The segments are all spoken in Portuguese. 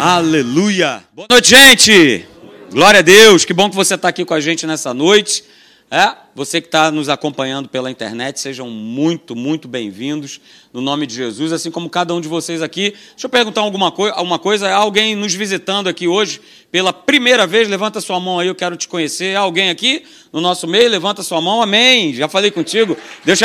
Aleluia! Boa noite, gente! Glória a Deus! Que bom que você está aqui com a gente nessa noite. É? Você que está nos acompanhando pela internet, sejam muito, muito bem-vindos no nome de Jesus, assim como cada um de vocês aqui. Deixa eu perguntar alguma, coi alguma coisa. Há alguém nos visitando aqui hoje pela primeira vez? Levanta sua mão aí, eu quero te conhecer. Há alguém aqui no nosso meio? Levanta sua mão, amém. Já falei contigo, Deus te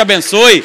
abençoe.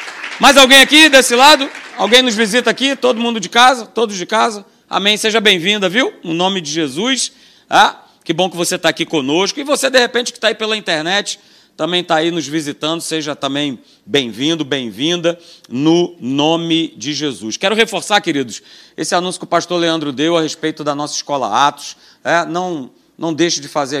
Mais alguém aqui desse lado? Alguém nos visita aqui? Todo mundo de casa? Todos de casa? Amém. Seja bem-vinda, viu? No nome de Jesus. Ah, que bom que você está aqui conosco. E você, de repente, que está aí pela internet, também está aí nos visitando, seja também bem-vindo, bem-vinda, no nome de Jesus. Quero reforçar, queridos, esse anúncio que o pastor Leandro deu a respeito da nossa escola Atos. É, não não deixe de fazer a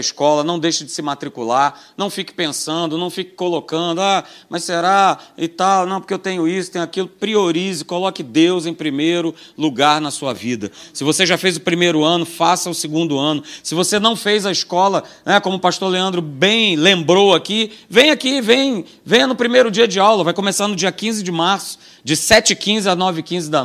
escola, não deixe de se matricular, não fique pensando, não fique colocando, ah, mas será e tal, não, porque eu tenho isso, tenho aquilo. Priorize, coloque Deus em primeiro lugar na sua vida. Se você já fez o primeiro ano, faça o segundo ano. Se você não fez a escola, né, como o pastor Leandro bem lembrou aqui, vem aqui, vem, venha no primeiro dia de aula, vai começar no dia 15 de março de 7h15 a 9h15 da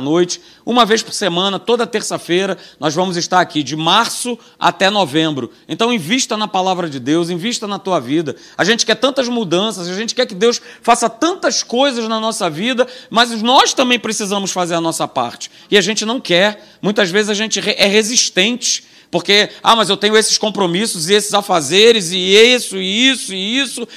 noite, uma vez por semana, toda terça-feira, nós vamos estar aqui, de março até novembro. Então, invista na palavra de Deus, invista na tua vida. A gente quer tantas mudanças, a gente quer que Deus faça tantas coisas na nossa vida, mas nós também precisamos fazer a nossa parte. E a gente não quer. Muitas vezes a gente é resistente porque, ah, mas eu tenho esses compromissos e esses afazeres, e isso, e isso, e isso,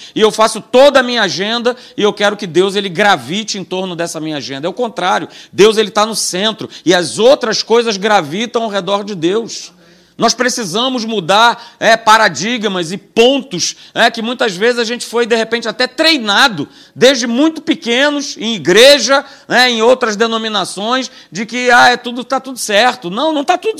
e eu faço toda a minha agenda, e eu quero que Deus ele gravite em torno dessa minha agenda. É o contrário, Deus ele está no centro, e as outras coisas gravitam ao redor de Deus. Nós precisamos mudar é, paradigmas e pontos é, que muitas vezes a gente foi, de repente, até treinado, desde muito pequenos, em igreja, né, em outras denominações, de que ah, é tudo está tudo certo. Não, não está tudo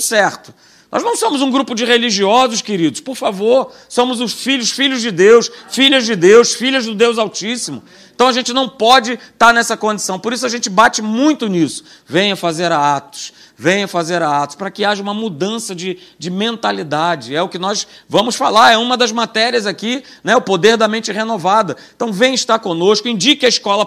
certo. Nós não somos um grupo de religiosos, queridos, por favor. Somos os filhos, filhos de Deus, filhas de Deus, filhas do Deus Altíssimo. Então a gente não pode estar nessa condição. Por isso a gente bate muito nisso. Venha fazer atos, venha fazer atos, para que haja uma mudança de, de mentalidade. É o que nós vamos falar, é uma das matérias aqui, né, o poder da mente renovada. Então vem estar conosco, indique a escola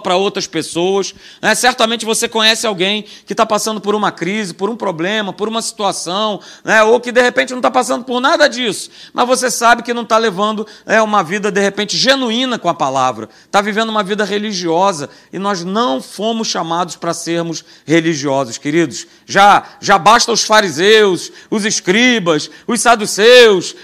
para outras pessoas. Né? Certamente você conhece alguém que está passando por uma crise, por um problema, por uma situação, né, ou que de repente não está passando por nada disso, mas você sabe que não está levando é, uma vida de repente genuína com a palavra, está vivendo uma vida religiosa e nós não fomos chamados para sermos religiosos, queridos. Já já, basta os fariseus, os escribas, os saduceus,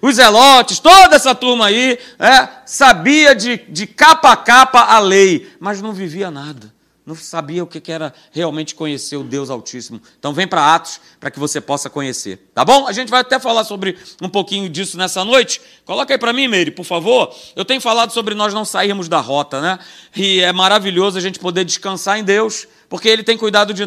os zelotes, toda essa turma aí, é, sabia de, de capa a capa a lei, mas não vivia nada. Não sabia o que era realmente conhecer o Deus Altíssimo. Então vem para Atos para que você possa conhecer. Tá bom? A gente vai até falar sobre um pouquinho disso nessa noite. Coloca aí para mim, Meire, por favor. Eu tenho falado sobre nós não sairmos da rota, né? E é maravilhoso a gente poder descansar em Deus porque Ele tem cuidado de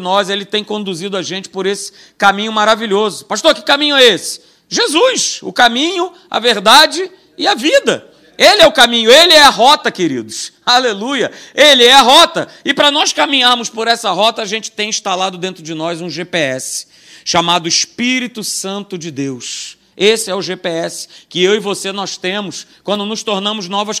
nós, Ele tem conduzido a gente por esse caminho maravilhoso. Pastor, que caminho é esse? Jesus, o caminho, a verdade e a vida. Ele é o caminho, ele é a rota, queridos. Aleluia. Ele é a rota. E para nós caminharmos por essa rota, a gente tem instalado dentro de nós um GPS chamado Espírito Santo de Deus. Esse é o GPS que eu e você nós temos quando nos tornamos novas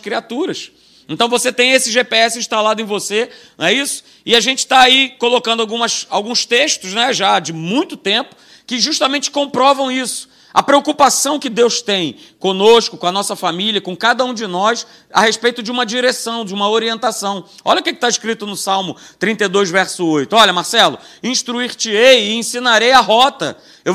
criaturas. Então você tem esse GPS instalado em você, não é isso? E a gente está aí colocando algumas, alguns textos, né, já de muito tempo, que justamente comprovam isso. A preocupação que Deus tem conosco, com a nossa família, com cada um de nós, a respeito de uma direção, de uma orientação. Olha o que está escrito no Salmo 32, verso 8. Olha, Marcelo, instruir-te-ei e ensinarei a rota. Eu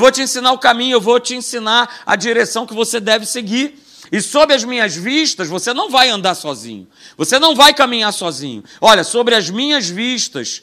vou te ensinar o caminho, eu vou te ensinar a direção que você deve seguir. E sob as minhas vistas, você não vai andar sozinho. Você não vai caminhar sozinho. Olha, sobre as minhas vistas,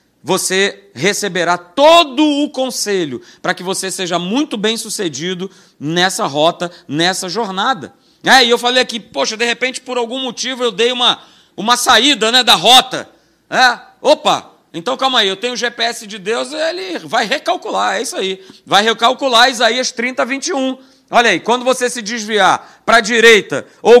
você receberá todo o conselho para que você seja muito bem sucedido nessa rota, nessa jornada. É, e eu falei aqui, poxa, de repente, por algum motivo, eu dei uma, uma saída né, da rota. É, opa, então calma aí, eu tenho o GPS de Deus, ele vai recalcular, é isso aí. Vai recalcular Isaías 30, 21. Olha aí, quando você se desviar para a direita ou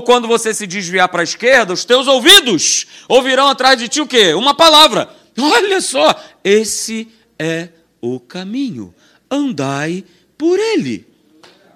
quando você se desviar para a esquerda, os teus ouvidos ouvirão atrás de ti o quê? Uma palavra. Olha só, esse é o caminho. Andai por ele.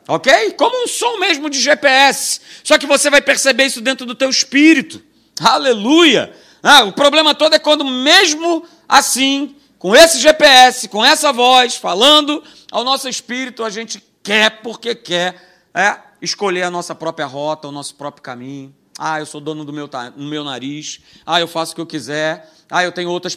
Ok? Como um som mesmo de GPS. Só que você vai perceber isso dentro do teu espírito. Aleluia! Ah, o problema todo é quando, mesmo assim, com esse GPS, com essa voz, falando ao nosso espírito, a gente quer porque quer é, escolher a nossa própria rota, o nosso próprio caminho. Ah, eu sou dono do meu, do meu nariz. Ah, eu faço o que eu quiser. Ah, eu tenho outras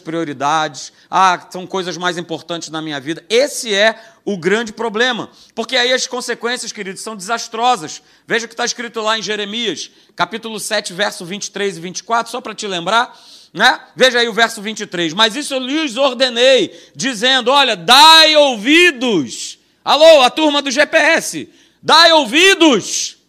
prioridades. Ah, são coisas mais importantes na minha vida. Esse é o grande problema. Porque aí as consequências, queridos, são desastrosas. Veja o que está escrito lá em Jeremias, capítulo 7, verso 23 e 24, só para te lembrar. Né? Veja aí o verso 23. Mas isso eu lhes ordenei, dizendo: olha, dai ouvidos. Alô, a turma do GPS. Dai ouvidos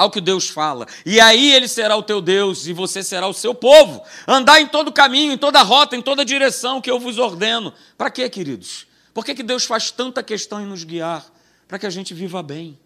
ao que Deus fala. E aí ele será o teu Deus e você será o seu povo. Andar em todo caminho, em toda rota, em toda direção que eu vos ordeno. Para quê, queridos? Por que, que Deus faz tanta questão em nos guiar? Para que a gente viva bem.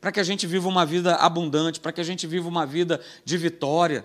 Para que a gente viva uma vida abundante, para que a gente viva uma vida de vitória.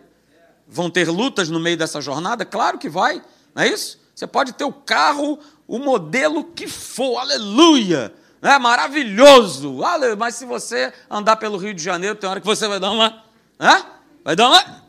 Vão ter lutas no meio dessa jornada? Claro que vai, não é isso? Você pode ter o carro, o modelo que for, aleluia! É maravilhoso. Mas se você andar pelo Rio de Janeiro, tem hora que você vai dar uma. É? Vai dar uma,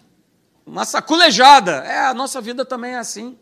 uma saculejada. É, a nossa vida também é assim.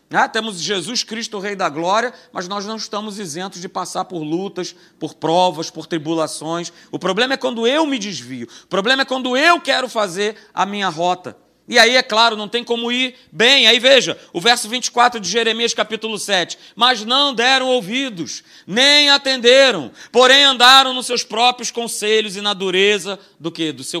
É, temos Jesus Cristo, o Rei da Glória, mas nós não estamos isentos de passar por lutas, por provas, por tribulações. O problema é quando eu me desvio. O problema é quando eu quero fazer a minha rota. E aí, é claro, não tem como ir bem. Aí veja, o verso 24 de Jeremias, capítulo 7. Mas não deram ouvidos, nem atenderam, porém andaram nos seus próprios conselhos e na dureza do que? Do seu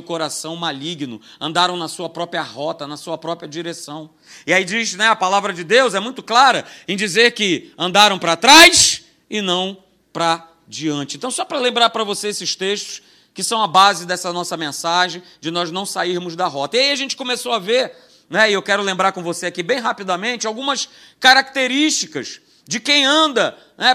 coração maligno. Andaram na sua própria rota, na sua própria direção. E aí diz, né, a palavra de Deus é muito clara em dizer que andaram para trás e não para diante. Então, só para lembrar para você esses textos, que são a base dessa nossa mensagem, de nós não sairmos da rota. E aí a gente começou a ver, né, e eu quero lembrar com você aqui bem rapidamente, algumas características de quem anda né,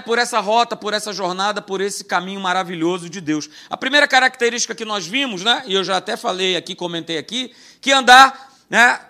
por essa rota, por essa jornada, por esse caminho maravilhoso de Deus. A primeira característica que nós vimos, né, e eu já até falei aqui, comentei aqui, que andar, né,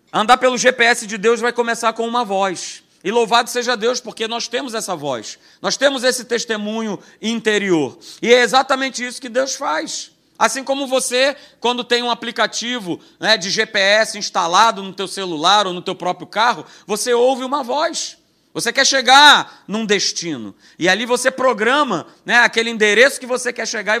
andar pelo GPS de Deus vai começar com uma voz. E louvado seja Deus, porque nós temos essa voz, nós temos esse testemunho interior. E é exatamente isso que Deus faz. Assim como você, quando tem um aplicativo né, de GPS instalado no teu celular ou no teu próprio carro, você ouve uma voz. Você quer chegar num destino. E ali você programa né, aquele endereço que você quer chegar e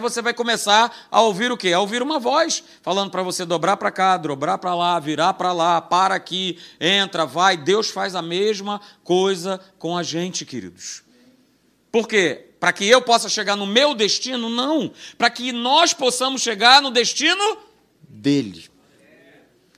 você vai começar a ouvir o quê? A ouvir uma voz falando para você dobrar para cá, dobrar para lá, virar para lá, para aqui, entra, vai. Deus faz a mesma coisa com a gente, queridos. Por quê? Para que eu possa chegar no meu destino? Não. Para que nós possamos chegar no destino dele.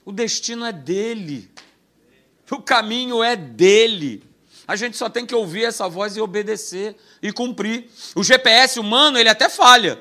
O destino é dele. O caminho é dele. A gente só tem que ouvir essa voz e obedecer e cumprir. O GPS humano, ele até falha.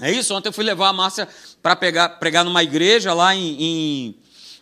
É isso? Ontem eu fui levar a Márcia para pregar numa igreja lá em, em,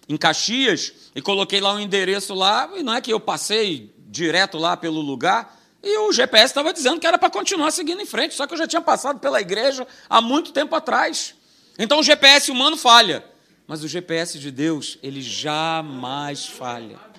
em Caxias e coloquei lá um endereço lá, e não é que eu passei direto lá pelo lugar, e o GPS estava dizendo que era para continuar seguindo em frente, só que eu já tinha passado pela igreja há muito tempo atrás. Então o GPS humano falha, mas o GPS de Deus, ele jamais falha.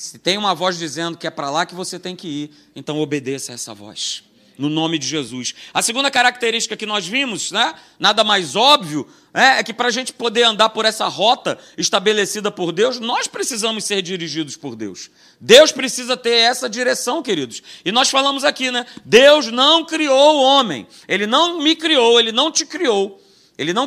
Se tem uma voz dizendo que é para lá que você tem que ir, então obedeça a essa voz. No nome de Jesus. A segunda característica que nós vimos, né, nada mais óbvio, é, é que para a gente poder andar por essa rota estabelecida por Deus, nós precisamos ser dirigidos por Deus. Deus precisa ter essa direção, queridos. E nós falamos aqui, né? Deus não criou o homem. Ele não me criou, ele não te criou. Ele não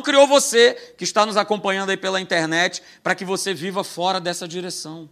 criou você que está nos acompanhando aí pela internet para que você viva fora dessa direção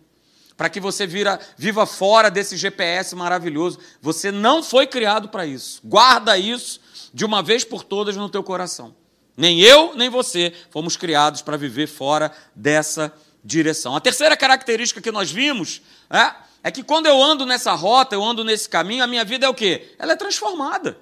para que você vira, viva fora desse GPS maravilhoso. Você não foi criado para isso. Guarda isso de uma vez por todas no teu coração. Nem eu, nem você fomos criados para viver fora dessa direção. A terceira característica que nós vimos é, é que quando eu ando nessa rota, eu ando nesse caminho, a minha vida é o quê? Ela é transformada.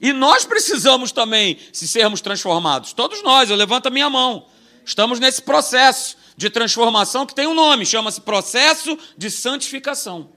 E nós precisamos também se sermos transformados. Todos nós, eu levanto a minha mão. Estamos nesse processo de transformação que tem um nome, chama-se processo de santificação.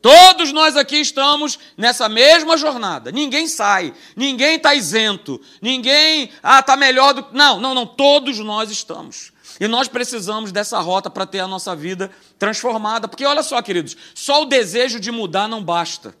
Todos nós aqui estamos nessa mesma jornada. Ninguém sai, ninguém está isento, ninguém ah está melhor do não, não, não. Todos nós estamos. E nós precisamos dessa rota para ter a nossa vida transformada. Porque olha só, queridos, só o desejo de mudar não basta.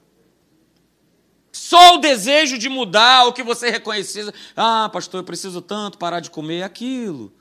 Só o desejo de mudar o que você reconhecia. Ah, pastor, eu preciso tanto parar de comer aquilo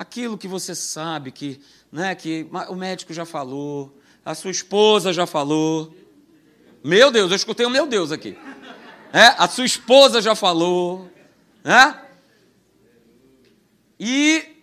aquilo que você sabe que, né, que o médico já falou, a sua esposa já falou. Meu Deus, eu escutei o meu Deus aqui. É, a sua esposa já falou. Né? E.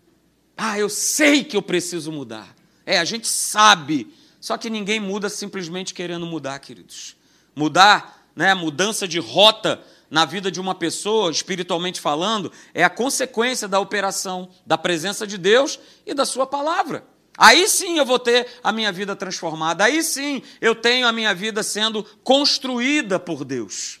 Ah, eu sei que eu preciso mudar. É, a gente sabe. Só que ninguém muda simplesmente querendo mudar, queridos. Mudar, né? Mudança de rota na vida de uma pessoa, espiritualmente falando, é a consequência da operação da presença de Deus e da Sua palavra. Aí sim eu vou ter a minha vida transformada, aí sim eu tenho a minha vida sendo construída por Deus.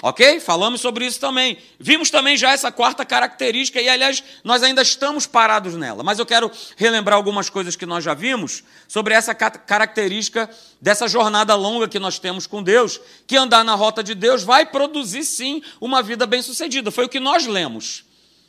Ok? Falamos sobre isso também. Vimos também já essa quarta característica, e aliás, nós ainda estamos parados nela. Mas eu quero relembrar algumas coisas que nós já vimos sobre essa característica dessa jornada longa que nós temos com Deus, que andar na rota de Deus vai produzir sim uma vida bem-sucedida. Foi o que nós lemos.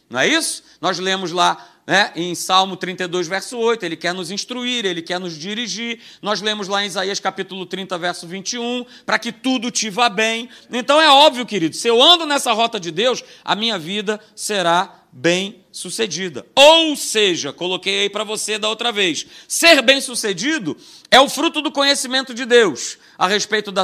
Não é isso? Nós lemos lá né? em Salmo 32, verso 8, ele quer nos instruir, ele quer nos dirigir. Nós lemos lá em Isaías capítulo 30, verso 21, para que tudo te vá bem. Então é óbvio, querido, se eu ando nessa rota de Deus, a minha vida será bem sucedida. Ou seja, coloquei aí para você da outra vez, ser bem sucedido é o fruto do conhecimento de Deus a respeito da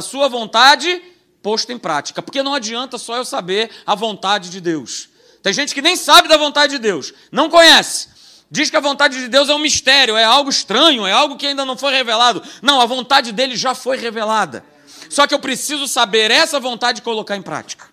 sua vontade posto em prática. Porque não adianta só eu saber a vontade de Deus. Tem gente que nem sabe da vontade de Deus, não conhece. Diz que a vontade de Deus é um mistério, é algo estranho, é algo que ainda não foi revelado. Não, a vontade dele já foi revelada. Só que eu preciso saber essa vontade e colocar em prática.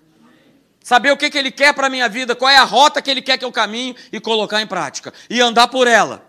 Saber o que, que ele quer para a minha vida, qual é a rota que ele quer que eu caminhe e colocar em prática. E andar por ela.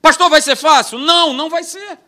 Pastor, vai ser fácil? Não, não vai ser.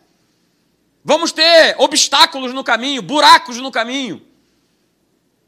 Vamos ter obstáculos no caminho, buracos no caminho.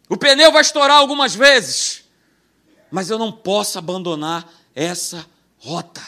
O pneu vai estourar algumas vezes mas eu não posso abandonar essa rota.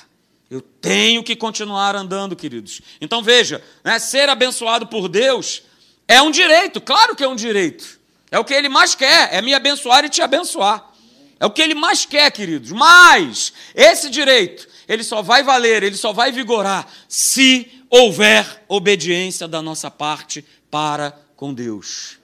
Eu tenho que continuar andando, queridos. Então veja, né, ser abençoado por Deus é um direito, claro que é um direito. É o que Ele mais quer, é me abençoar e te abençoar. É o que Ele mais quer, queridos. Mas esse direito, ele só vai valer, ele só vai vigorar se houver obediência da nossa parte para com Deus.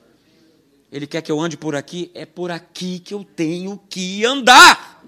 Ele quer que eu ande por aqui, é por aqui que eu tenho que andar.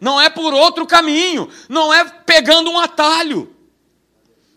Não é por outro caminho, não é pegando um atalho.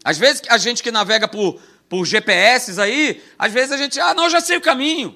Às vezes a gente que navega por, por GPS aí, às vezes a gente, ah, não, eu já sei o caminho.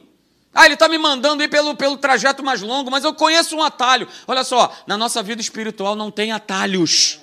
Ah, ele está me mandando ir pelo, pelo trajeto mais longo, mas eu conheço um atalho. Olha só, na nossa vida espiritual não tem atalhos.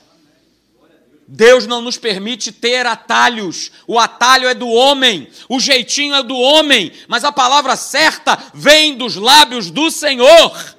Deus não nos permite ter atalhos. O atalho é do homem, o jeitinho é do homem, mas a palavra certa vem dos lábios do Senhor.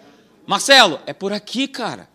Marcelo, é por aqui, cara.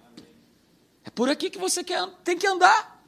É por aqui que você quer, tem que andar.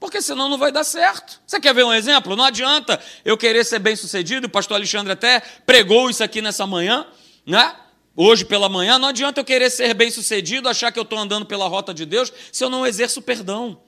Porque senão não vai dar certo. Você quer ver um exemplo? Não adianta eu querer ser bem sucedido, o pastor Alexandre até pregou isso aqui nessa manhã, né? Hoje pela manhã, não adianta eu querer ser bem sucedido, achar que eu estou andando pela rota de Deus, se eu não exerço perdão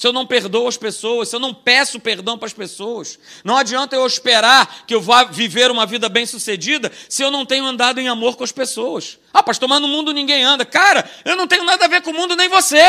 se eu não perdoo as pessoas, se eu não peço perdão para as pessoas. Não adianta eu esperar que eu vá viver uma vida bem-sucedida se eu não tenho andado em amor com as pessoas. Ah, pastor, mas no mundo ninguém anda. Cara, eu não tenho nada a ver com o mundo nem você.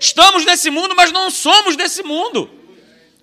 Estamos nesse mundo, mas não somos desse mundo.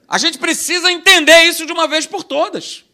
A gente precisa entender isso de uma vez por todas.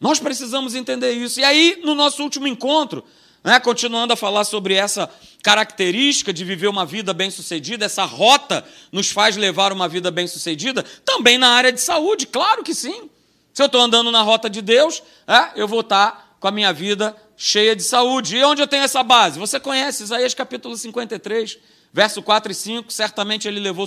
Nós precisamos entender isso. E aí, no nosso último encontro, né, continuando a falar sobre essa característica de viver uma vida bem-sucedida, essa rota nos faz levar uma vida bem-sucedida, também na área de saúde, claro que sim. Se eu estou andando na rota de Deus, é, eu vou estar tá com a minha vida cheia de saúde. E onde eu tenho essa base? Você conhece Isaías capítulo 53, verso 4 e 5. Certamente ele levou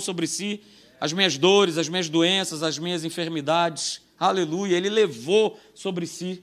sobre si as minhas dores, as minhas doenças, as minhas enfermidades. Aleluia, ele levou sobre si.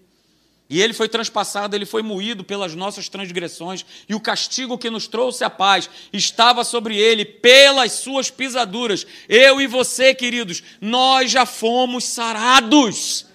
E ele foi transpassado, ele foi moído pelas nossas transgressões, e o castigo que nos trouxe a paz estava sobre ele pelas suas pisaduras. Eu e você, queridos, nós já fomos sarados.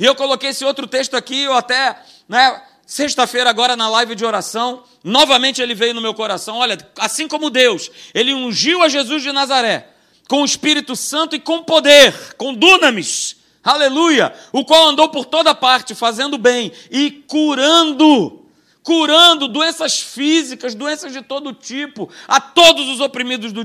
E eu coloquei esse outro texto aqui, eu até, né, sexta-feira agora na live de oração, novamente ele veio no meu coração. Olha, assim como Deus, ele ungiu a Jesus de Nazaré com o Espírito Santo e com poder, com dunamis aleluia, o qual andou por toda parte fazendo bem e curando, curando doenças físicas, doenças de todo tipo, a todos os oprimidos do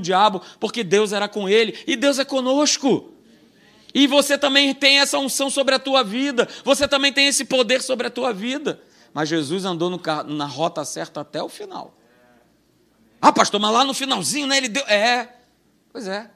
diabo, porque Deus era com ele e Deus é conosco. E você também tem essa unção sobre a tua vida, você também tem esse poder sobre a tua vida. Mas Jesus andou na rota certa até o final. Ah, pastor, mas lá no finalzinho, né? Ele deu. É, pois é.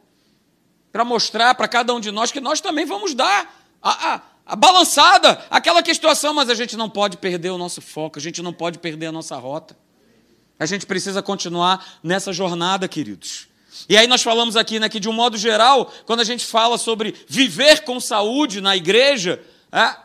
Para mostrar para cada um de nós que nós também vamos dar a, a, a balançada, aquela que situação, mas a gente não pode perder o nosso foco, a gente não pode perder a nossa rota. A gente precisa continuar nessa jornada, queridos. E aí nós falamos aqui, né, que de um modo geral, quando a gente fala sobre viver com saúde na igreja, é,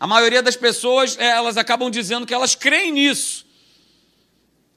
a maioria das pessoas, é, elas acabam dizendo que elas creem nisso.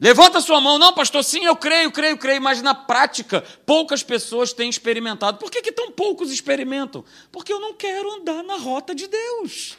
Levanta sua mão, não, pastor, sim, eu creio, creio, creio, mas na prática, poucas pessoas têm experimentado. Por que, que tão poucos experimentam? Porque eu não quero andar na rota de Deus.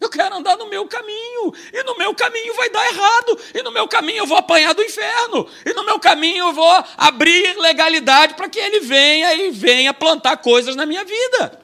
Eu quero andar no meu caminho, e no meu caminho vai dar errado, e no meu caminho eu vou apanhar do inferno, e no meu caminho eu vou abrir legalidade para que ele venha e venha plantar coisas na minha vida.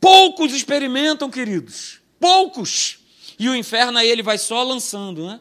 Poucos experimentam, queridos, poucos. E o inferno aí ele vai só lançando, né?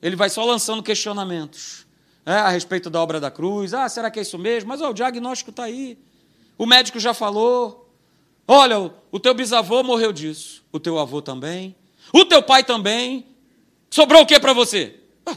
Ele vai só lançando questionamentos é, a respeito da obra da cruz. Ah, será que é isso mesmo? Mas ó, o diagnóstico está aí. O médico já falou. Olha, o teu bisavô morreu disso, o teu avô também, o teu pai também. Sobrou o que para você? Ah,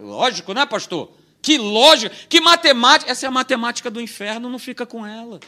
lógico, né, pastor? Que lógica, que matemática. Essa é a matemática do inferno, não fica com ela.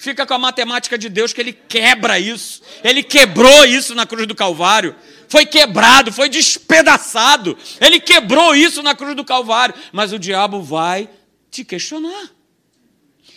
Fica com a matemática de Deus que ele quebra isso. Ele quebrou isso na cruz do Calvário. Foi quebrado, foi despedaçado. Ele quebrou isso na cruz do Calvário. Mas o diabo vai te questionar.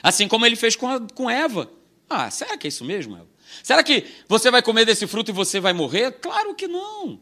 Assim como ele fez com, a, com Eva. Ah, será que é isso mesmo, Eva? Será que você vai comer desse fruto e você vai morrer? Claro que não.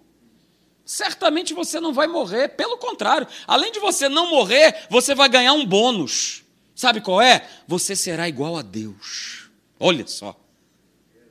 Certamente você não vai morrer, pelo contrário, além de você não morrer, você vai ganhar um bônus. Sabe qual é? Você será igual a Deus. Olha só.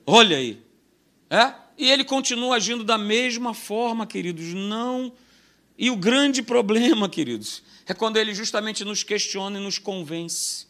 Olha aí. É? E ele continua agindo da mesma forma, queridos. Não. E o grande problema, queridos, é quando ele justamente nos questiona e nos convence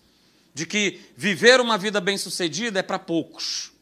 de que viver uma vida bem-sucedida é para poucos.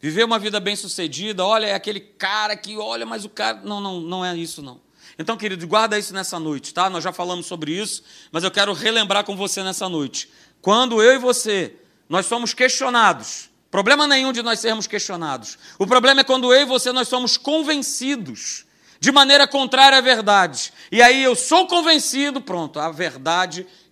Viver uma vida bem-sucedida, olha, é aquele cara que olha, mas o cara. Não, não, não é isso, não. Então, querido, guarda isso nessa noite, tá? Nós já falamos sobre isso, mas eu quero relembrar com você nessa noite. Quando eu e você, nós somos questionados, problema nenhum de nós sermos questionados. O problema é quando eu e você, nós somos convencidos de maneira contrária à verdade. E aí eu sou convencido, pronto, a verdade,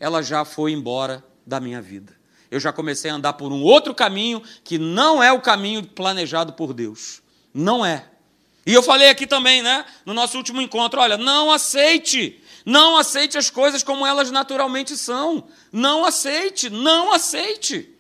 ela já foi embora da minha vida. Eu já comecei a andar por um outro caminho que não é o caminho planejado por Deus. Não é. E eu falei aqui também, né, no nosso último encontro, olha, não aceite, não aceite as coisas como elas naturalmente são. Não aceite, não aceite.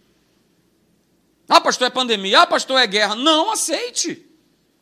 Ah, pastor, é pandemia. Ah, pastor, é guerra. Não aceite.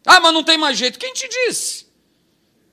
Ah, mas não tem mais jeito. Quem te disse?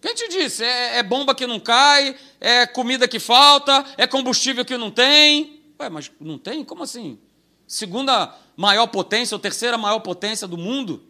Quem te disse? É, é bomba que não cai, é comida que falta, é combustível que não tem. Ué, mas não tem? Como assim? Segunda maior potência, ou terceira maior potência do mundo?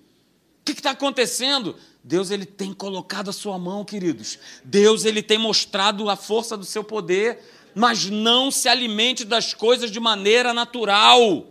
O que está acontecendo? Deus ele tem colocado a sua mão, queridos. Deus ele tem mostrado a força do seu poder, mas não se alimente das coisas de maneira natural.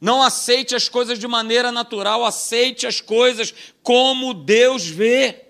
Não aceite as coisas de maneira natural, aceite as coisas como Deus vê.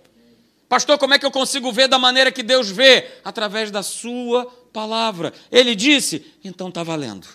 Pastor, como é que eu consigo ver da maneira que Deus vê? Através da sua palavra. Ele disse, então está valendo.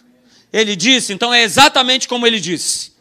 Ele disse, então é exatamente como ele disse.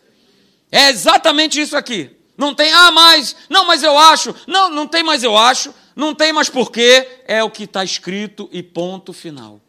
É exatamente isso aqui. Não tem, ah, mais, não, mas eu acho, não, não tem mais eu acho, não tem mais porquê, é o que está escrito e ponto final.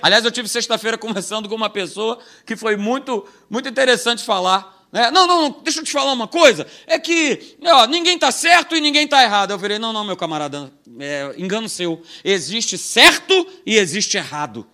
Aliás, eu tive sexta-feira conversando com uma pessoa que foi muito, muito interessante falar. Né? Não, não, não, deixa eu te falar uma coisa. É que ó, ninguém está certo e ninguém está errado. Eu virei, não, não, meu camarada, é, engano seu. Existe certo e existe errado.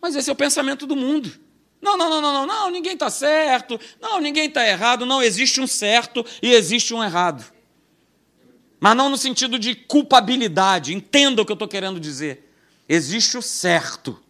Mas esse é o pensamento do mundo. Não, não, não, não, não, ninguém está certo, não, ninguém está errado, não, existe um certo e existe um errado. Mas não no sentido de culpabilidade, entenda o que eu estou querendo dizer. Existe o certo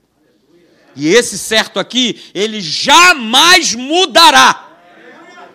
e esse certo aqui, ele jamais mudará.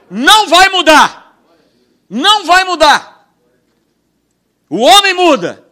Não vai mudar. Não vai mudar. O homem muda.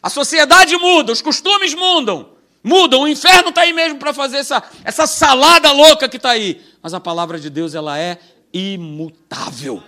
A sociedade muda, os costumes mudam. Mudam, o inferno está aí mesmo para fazer essa, essa salada louca que está aí. Mas a palavra de Deus, ela é imutável.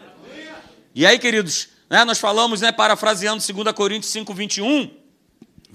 E aí, queridos, né, nós falamos, né, parafraseando 2 Coríntios 5, 21,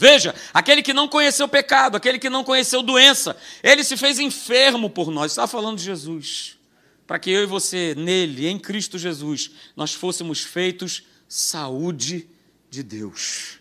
Veja, aquele que não conheceu pecado, aquele que não conheceu doença, ele se fez enfermo por nós. Está falando de Jesus. Para que eu e você, nele, em Cristo Jesus, nós fôssemos feitos saúde de Deus.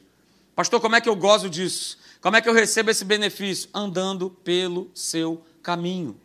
Pastor, como é que eu gozo disso? Como é que eu recebo esse benefício? Andando pelo seu caminho.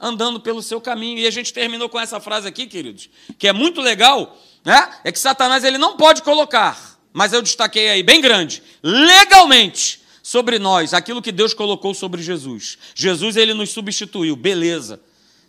Andando pelo seu caminho. E a gente terminou com essa frase aqui, queridos, que é muito legal, né? É que Satanás ele não pode colocar, mas eu destaquei aí bem grande, legalmente sobre nós aquilo que Deus colocou sobre Jesus. Jesus ele nos substituiu, beleza.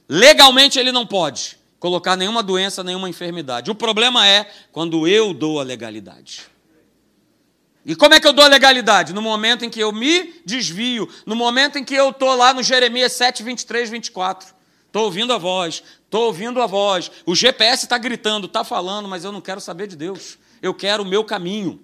Legalmente ele não pode colocar nenhuma doença, nenhuma enfermidade. O problema é quando eu dou a legalidade. E como é que eu dou a legalidade? No momento em que eu me desvio, no momento em que eu estou lá no Jeremias 7, 23, 24. Estou ouvindo a voz, estou ouvindo a voz. O GPS está gritando, está falando, mas eu não quero saber de Deus. Eu quero o meu caminho.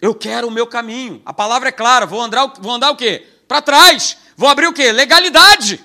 Eu quero o meu caminho. A palavra é clara. Vou andar, vou andar o quê? Para trás. Vou abrir o quê? Legalidade.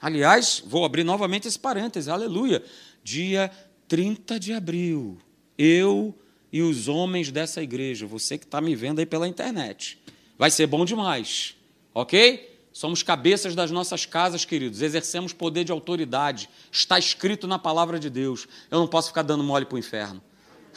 Aliás, vou abrir novamente esse parêntese. Aleluia. Dia 30 de abril. Eu e os homens dessa igreja, você que está me vendo aí pela internet. Vai ser bom demais. Ok? Somos cabeças das nossas casas, queridos. Exercemos poder de autoridade. Está escrito na palavra de Deus. Eu não posso ficar dando mole para o inferno.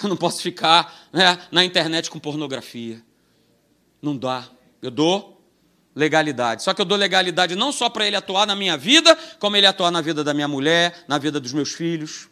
Eu não posso ficar né, na internet com pornografia. Não dá. Eu dou legalidade. Só que eu dou legalidade não só para ele atuar na minha vida, como ele atuar na vida da minha mulher, na vida dos meus filhos.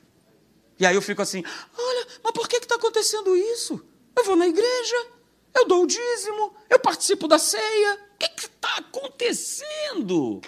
E aí eu fico assim: olha, mas por que está acontecendo isso? Eu vou na igreja, eu dou o dízimo, eu participo da ceia. O que está acontecendo?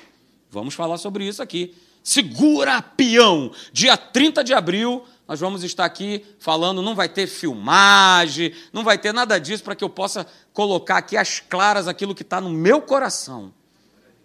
Vamos falar sobre isso aqui. Segura, peão! Dia 30 de abril, nós vamos estar aqui falando, não vai ter filmagem, não vai ter nada disso para que eu possa colocar aqui as claras aquilo que está no meu coração.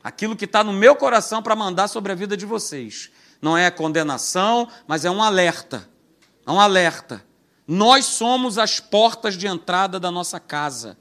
Aquilo que está no meu coração para mandar sobre a vida de vocês. Não é condenação, mas é um alerta. É um alerta. Nós somos as portas de entrada da nossa casa.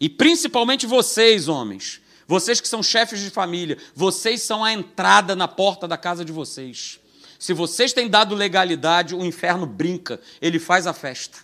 E principalmente vocês, homens, vocês que são chefes de família, vocês são a entrada na porta da casa de vocês. Se vocês têm dado legalidade, o inferno brinca, ele faz a festa.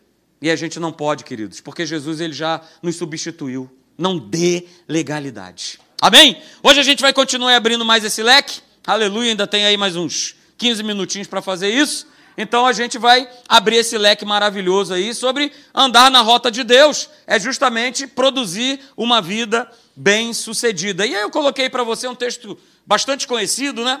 E a gente não pode, queridos, porque Jesus ele já nos substituiu. Não dê legalidade. Amém? Hoje a gente vai continuar abrindo mais esse leque. Aleluia, ainda tem aí mais uns 15 minutinhos para fazer isso. Então a gente vai abrir esse leque maravilhoso aí sobre andar na rota de Deus. É justamente produzir uma vida bem-sucedida. E aí eu coloquei para você um texto bastante conhecido, né?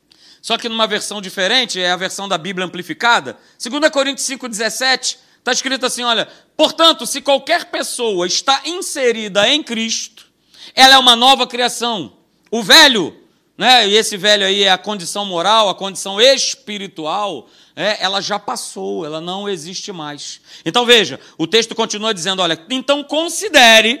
Só que numa versão diferente, é a versão da Bíblia amplificada. 2 Coríntios 5,17, está escrito assim: olha, portanto, se qualquer pessoa está inserida em Cristo, ela é uma nova criação. O velho, né, e esse velho aí é a condição moral, a condição espiritual, é, ela já passou, ela não existe mais. Então veja, o texto continua dizendo: olha, então considere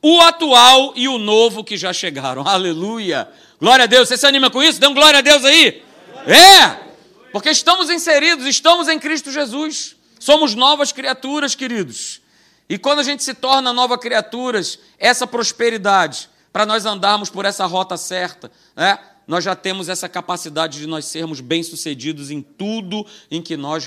o atual e o novo que já chegaram. Aleluia! Glória a Deus. Você se anima com isso? Dê um glória a Deus aí. É! Porque estamos inseridos, estamos em Cristo Jesus. Somos novas criaturas, queridos. E quando a gente se torna nova criaturas, essa prosperidade, para nós andarmos por essa rota certa, né? nós já temos essa capacidade de nós sermos bem-sucedidos em tudo em que nós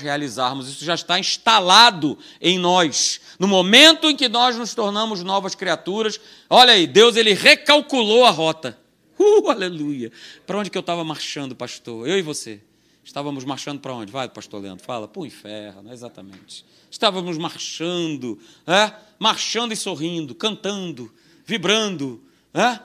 realizarmos. Isso já está instalado em nós. No momento em que nós nos tornamos novas criaturas, olha aí, Deus ele recalculou a rota. Uh, aleluia. Para onde que eu estava marchando, pastor? Eu e você. Estávamos marchando para onde? Vai, pastor Leandro, fala. Para o inferno, exatamente. Estávamos marchando, é? marchando e sorrindo, cantando, vibrando, é?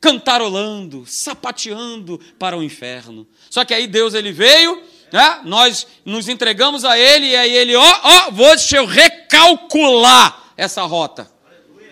cantarolando, sapateando para o inferno. Só que aí Deus ele veio, né? nós nos entregamos a Ele, e aí Ele, ó, ó, vou deixa eu recalcular essa rota.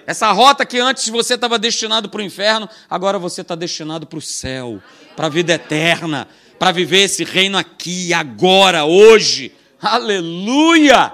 Essa rota que antes você estava destinado para o inferno, agora você está destinado para o céu, para a vida eterna, para viver esse reino aqui, agora, hoje. Aleluia!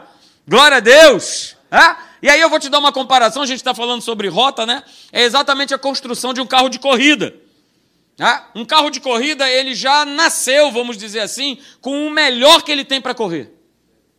Glória a Deus! É? E aí eu vou te dar uma comparação, a gente está falando sobre rota, né? É exatamente a construção de um carro de corrida. É? Um carro de corrida, ele já nasceu, vamos dizer assim, com o melhor que ele tem para correr.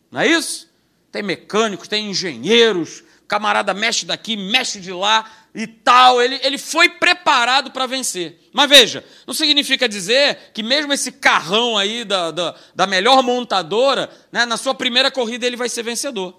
Não é isso? Tem mecânicos, tem engenheiros, camarada mexe daqui, mexe de lá e tal. Ele, ele foi preparado para vencer. Mas veja, não significa dizer que mesmo esse carrão aí da, da, da melhor montadora, né, na sua primeira corrida ele vai ser vencedor.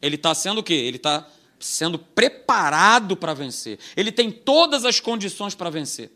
Ele está sendo o quê? Ele está sendo preparado para vencer. Ele tem todas as condições para vencer.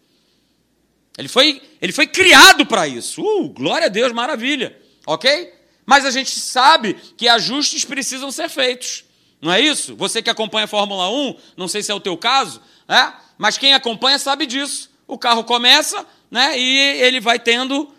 Ele foi, ele foi criado para isso. Uh, glória a Deus, maravilha. Ok? Mas a gente sabe que ajustes precisam ser feitos. Não é isso? Você que acompanha a Fórmula 1, não sei se é o teu caso, é? mas quem acompanha sabe disso. O carro começa né, e ele vai tendo,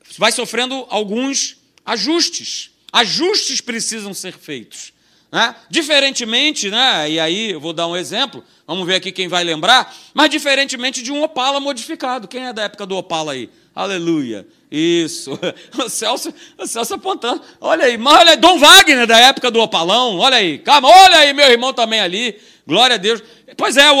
vai sofrendo alguns ajustes. Ajustes precisam ser feitos. Né? Diferentemente, né, e aí eu vou dar um exemplo, vamos ver aqui quem vai lembrar, mas diferentemente de um Opala modificado. Quem é da época do Opala aí? Aleluia. Isso. O Celso, o Celso apontando. Olha aí, mas olha aí, Dom Wagner da época do Opalão. Olha aí, calma, olha aí, meu irmão também ali. Glória a Deus. Pois é, o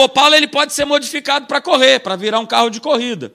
Opala ele pode ser modificado para correr, para virar um carro de corrida.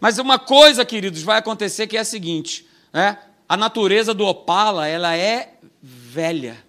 Mas uma coisa, queridos, vai acontecer que é a seguinte, né? A natureza do Opala, ela é velha.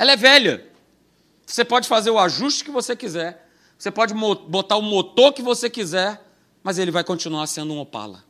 Ela é velha. Você pode fazer o ajuste que você quiser. Você pode botar o motor que você quiser, mas ele vai continuar sendo um Opala.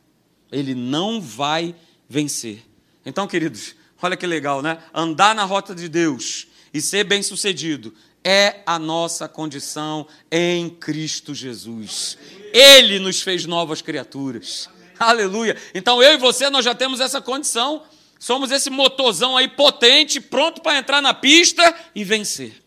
Ele não vai vencer. Então, queridos, olha que legal, né? Andar na rota de Deus e ser bem-sucedido é a nossa condição em Cristo Jesus. Ele nos fez novas criaturas. Aleluia. Então eu e você nós já temos essa condição. Somos esse motorzão aí potente, pronto para entrar na pista e vencer.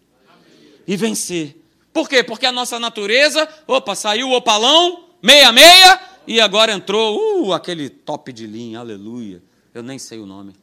E vencer. Por quê? Porque a nossa natureza, opa, saiu o opalão, meia meia, e agora entrou, uh, aquele top de linha, aleluia. Eu nem sei o nome.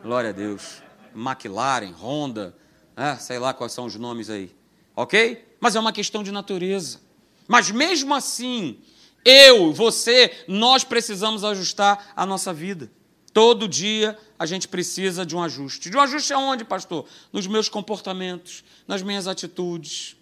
Glória a Deus. McLaren, Honda, é, sei lá quais são os nomes aí. Ok? Mas é uma questão de natureza. Mas mesmo assim, eu, você, nós precisamos ajustar a nossa vida. Todo dia a gente precisa de um ajuste. De um ajuste aonde, pastor? Nos meus comportamentos, nas minhas atitudes.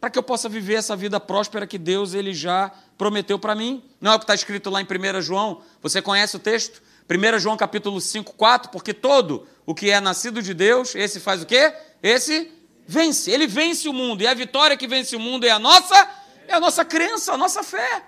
Para que eu possa viver essa vida próspera que Deus ele já prometeu para mim. Não é o que está escrito lá em 1 João? Você conhece o texto? 1 João capítulo 5, 4, porque todo o que é nascido de Deus, esse faz o quê? Esse vence. Ele vence o mundo. E a vitória que vence o mundo é a nossa, é a nossa crença, a nossa fé.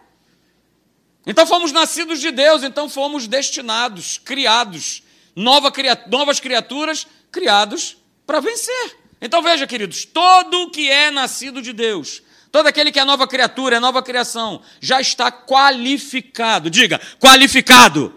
Então fomos nascidos de Deus, então fomos destinados, criados, nova, novas criaturas criados para vencer. Então veja, queridos, todo que é nascido de Deus, todo aquele que é nova criatura, é nova criação, já está qualificado. Diga, qualificado.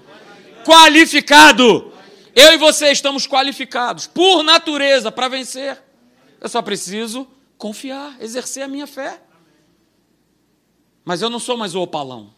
Qualificado. qualificado. Eu e você estamos qualificados por natureza para vencer. Eu só preciso confiar, exercer a minha fé. Mas eu não sou mais o opalão.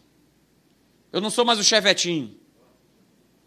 Eu não sou mais o chevetinho.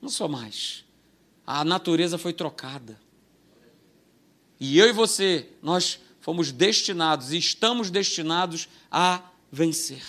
Não sou mais. A natureza foi trocada. E eu e você, nós fomos destinados e estamos destinados a vencer.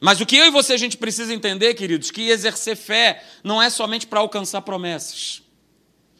Mas o que eu e você a gente precisa entender, queridos, que exercer fé não é somente para alcançar promessas.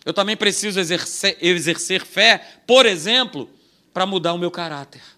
Eu também preciso exercer, exercer fé, por exemplo, para mudar o meu caráter.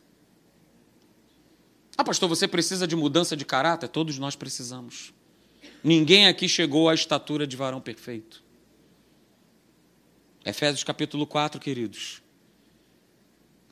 Ah, pastor, você precisa de mudança de caráter? Todos nós precisamos. Ninguém aqui chegou à estatura de varão perfeito. Efésios capítulo 4, queridos.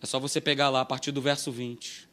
É só você pegar lá a partir do verso 20.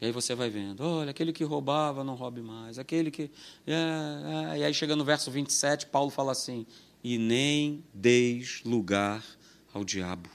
E aí você vai vendo, olha, aquele que roubava não roube mais, aquele que. É, é. E aí chega no verso 27, Paulo fala assim: e nem deis lugar ao diabo.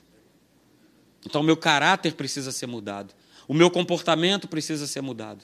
Então, meu caráter precisa ser mudado. O meu comportamento precisa ser mudado.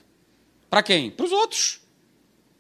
Para quem? Para os outros.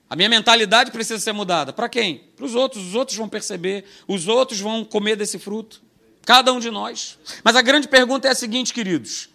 A minha mentalidade precisa ser mudada. Para quem? Para os outros. Os outros vão perceber, os outros vão comer desse fruto. Cada um de nós. Mas a grande pergunta é a seguinte, queridos: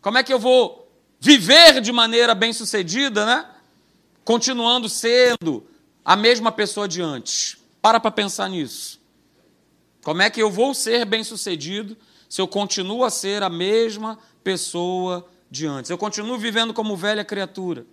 como é que eu vou viver de maneira bem-sucedida, né? Continuando sendo a mesma pessoa de antes? Para para pensar nisso. Como é que eu vou ser bem-sucedido se eu continuo a ser a mesma pessoa de antes. Eu continuo vivendo como velha criatura.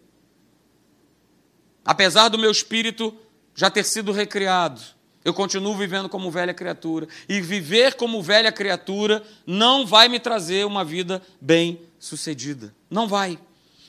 Apesar do meu espírito já ter sido recriado, eu continuo vivendo como velha criatura. E viver como velha criatura não vai me trazer uma vida bem-sucedida. Não vai.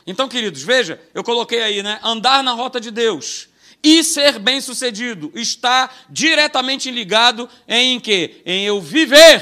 Então, queridos, veja, eu coloquei aí, né? Andar na rota de Deus e ser bem-sucedido está diretamente ligado em quê? Em eu viver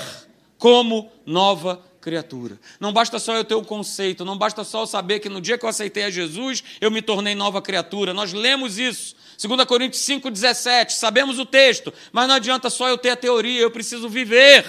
como nova criatura. Não basta só eu ter um conceito, não basta só eu saber que no dia que eu aceitei a Jesus, eu me tornei nova criatura. Nós lemos isso. 2 Coríntios 5,17, sabemos o texto, mas não adianta só eu ter a teoria, eu preciso viver.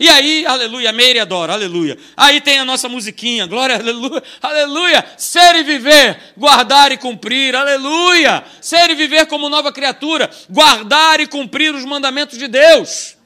E aí, aleluia, Meire adora, aleluia. Aí tem a nossa musiquinha, glória, aleluia, aleluia. Ser e viver, guardar e cumprir, aleluia. Ser e viver como nova criatura, guardar e cumprir os mandamentos de Deus.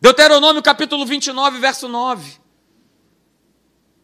Deuteronômio capítulo 29, verso 9.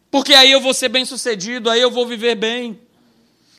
Porque aí eu vou ser bem sucedido, aí eu vou viver bem.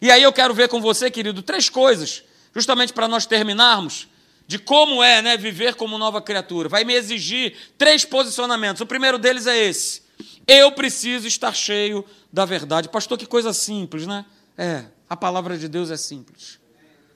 E aí eu quero ver com você, querido, três coisas, justamente para nós terminarmos, de como é né, viver como nova criatura. Vai me exigir três posicionamentos. O primeiro deles é esse. Eu preciso estar cheio da verdade. Pastor, que coisa simples, né? É, a palavra de Deus é simples.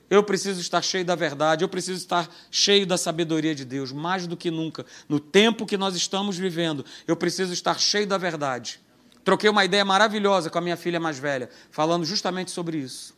Eu preciso estar cheio da verdade, eu preciso estar cheio da sabedoria de Deus, mais do que nunca. No tempo que nós estamos vivendo, eu preciso estar cheio da verdade. Troquei uma ideia maravilhosa com a minha filha mais velha, falando justamente sobre isso.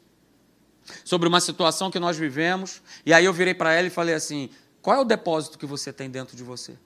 Sobre uma situação que nós vivemos, e aí eu virei para ela e falei assim: qual é o depósito que você tem dentro de você?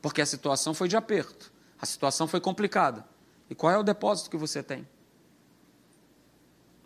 Porque a situação foi de aperto, a situação foi complicada. E qual é o depósito que você tem?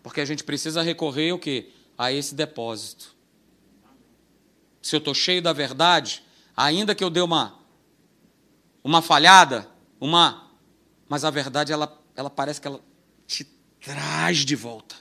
Porque a gente precisa recorrer o quê? A esse depósito. Se eu estou cheio da verdade, ainda que eu dê uma, uma falhada, uma mas a verdade, ela, ela parece que ela te traz de volta.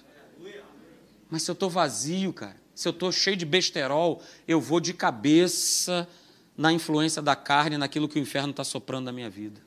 Mas se eu estou vazio, cara, se eu estou cheio de besterol, eu vou de cabeça na influência da carne, naquilo que o inferno está soprando na minha vida.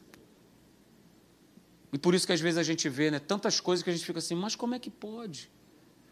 E por isso que às vezes a gente vê né, tantas coisas que a gente fica assim, mas como é que pode?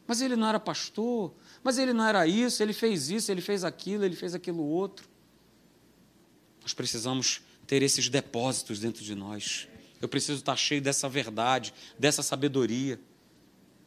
Mas ele não era pastor, mas ele não era isso, ele fez isso, ele fez aquilo, ele fez aquilo outro. Nós precisamos ter esses depósitos dentro de nós. Eu preciso estar cheio dessa verdade, dessa sabedoria.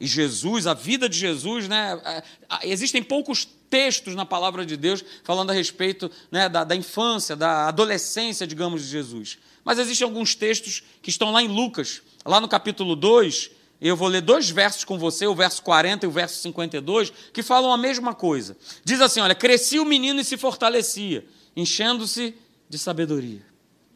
E Jesus, a vida de Jesus, né? É, existem poucos textos na palavra de Deus falando a respeito né, da, da infância, da adolescência, digamos, de Jesus. Mas existem alguns textos que estão lá em Lucas, lá no capítulo 2. Eu vou ler dois versos com você, o verso 40 e o verso 52, que falam a mesma coisa. Diz assim: Olha, crescia o menino e se fortalecia, enchendo-se de sabedoria.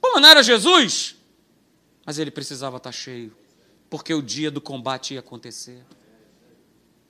Pô, não era Jesus? Mas ele precisava estar cheio, porque o dia do combate ia acontecer.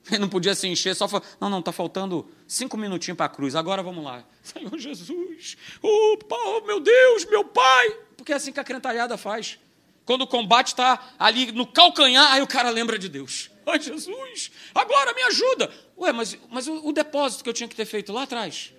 Ele não podia se encher só. Não, não, está faltando cinco minutinhos para a cruz. Agora vamos lá. Senhor Jesus, oh, meu Deus, meu Pai. Porque é assim que a crentalhada faz. Quando o combate está ali no calcanhar, aí o cara lembra de Deus. Ai, Jesus, agora me ajuda. Ué, mas, mas o, o depósito que eu tinha que ter feito lá atrás.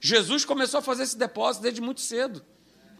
Jesus começou a fazer esse depósito desde muito cedo,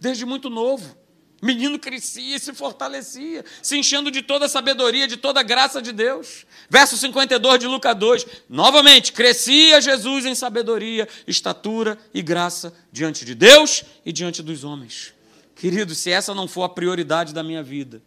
desde muito novo. Menino crescia, se fortalecia, se enchendo de toda a sabedoria, de toda a graça de Deus. Verso 52 de Lucas 2. Novamente, crescia Jesus em sabedoria, estatura e graça diante de Deus e diante dos homens. Querido, se essa não for a prioridade da minha vida,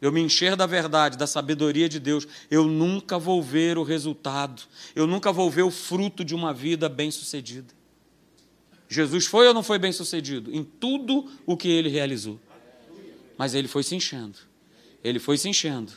eu me encher da verdade, da sabedoria de Deus, eu nunca vou ver o resultado, eu nunca vou ver o fruto de uma vida bem-sucedida. Jesus foi ou não foi bem-sucedido? Em tudo o que ele realizou. Mas ele foi se enchendo. Ele foi se enchendo.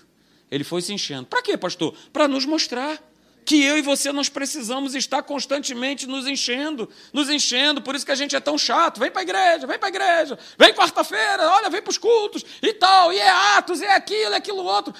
Ele foi se enchendo. Para quê, pastor? Para nos mostrar que eu e você nós precisamos estar constantemente nos enchendo, nos enchendo, por isso que a gente é tão chato. Vem para a igreja, vem para a igreja, vem quarta-feira, olha, vem para os cultos e tal, e é Atos, é aquilo, é aquilo outro.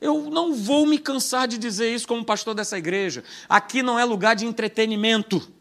Eu não vou me cansar de dizer isso como pastor dessa igreja. Aqui não é lugar de entretenimento.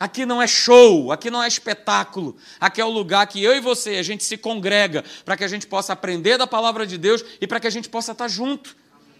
Aqui não é show, aqui não é espetáculo. Aqui é o lugar que eu e você, a gente se congrega para que a gente possa aprender da palavra de Deus e para que a gente possa estar junto.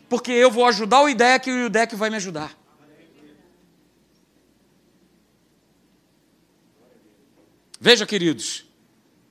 Porque eu vou ajudar o IDEC e o IDEC vai me ajudar. Veja, queridos,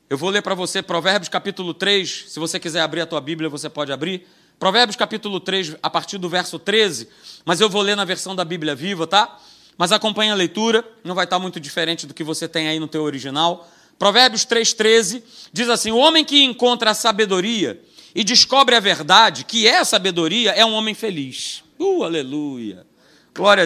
eu vou ler para você Provérbios capítulo 3. Se você quiser abrir a tua Bíblia, você pode abrir. Provérbios capítulo 3, a partir do verso 13. Mas eu vou ler na versão da Bíblia viva, tá? Mas acompanhe a leitura, não vai estar muito diferente do que você tem aí no teu original. Provérbios 3,13 diz assim: O homem que encontra a sabedoria e descobre a verdade, que é a sabedoria, é um homem feliz. Uh, aleluia! Glória a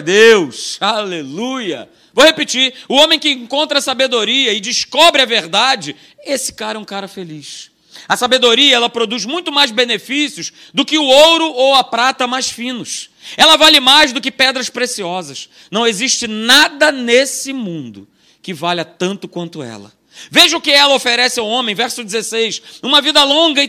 Deus! Aleluia! Vou repetir: o homem que encontra a sabedoria e descobre a verdade, esse cara é um cara feliz. A sabedoria, ela produz muito mais benefícios do que o ouro ou a prata mais finos. Ela vale mais do que pedras preciosas. Não existe nada nesse mundo que valha tanto quanto ela. Veja o que ela oferece ao homem, verso 16: uma vida longa e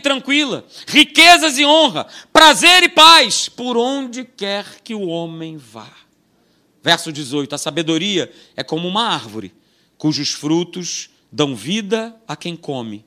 tranquila, riquezas e honra, prazer e paz, por onde quer que o homem vá. Verso 18: a sabedoria é como uma árvore, cujos frutos dão vida a quem come.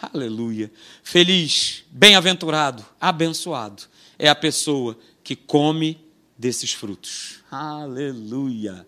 Aleluia. Feliz, bem-aventurado, abençoado é a pessoa que come desses frutos. Aleluia.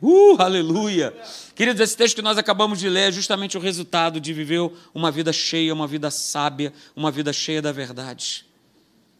Uh, aleluia! Queridos, esse texto que nós acabamos de ler é justamente o resultado de viver uma vida cheia, uma vida sábia, uma vida cheia da verdade.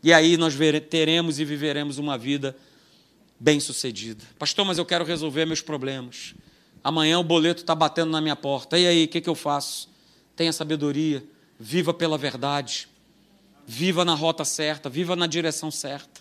E aí nós teremos e viveremos uma vida bem-sucedida. Pastor, mas eu quero resolver meus problemas. Amanhã o boleto está batendo na minha porta. E aí, o que, que eu faço? Tenha sabedoria, viva pela verdade, viva na rota certa, viva na direção certa.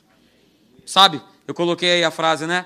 Sabe? Eu coloquei aí a frase, né?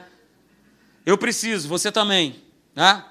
Eu preciso, você também, né?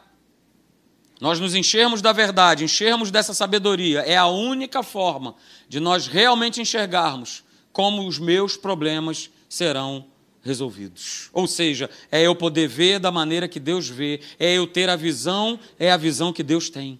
Nós nos enchermos da verdade, enchermos dessa sabedoria, é a única forma de nós realmente enxergarmos como os meus problemas serão resolvidos. Ou seja, é eu poder ver da maneira que Deus vê, é eu ter a visão, é a visão que Deus tem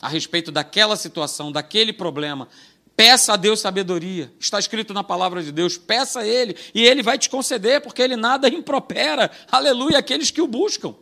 a respeito daquela situação, daquele problema. Peça a Deus sabedoria. Está escrito na palavra de Deus. Peça a Ele e Ele vai te conceder, porque Ele nada impropera. Aleluia, aqueles que o buscam.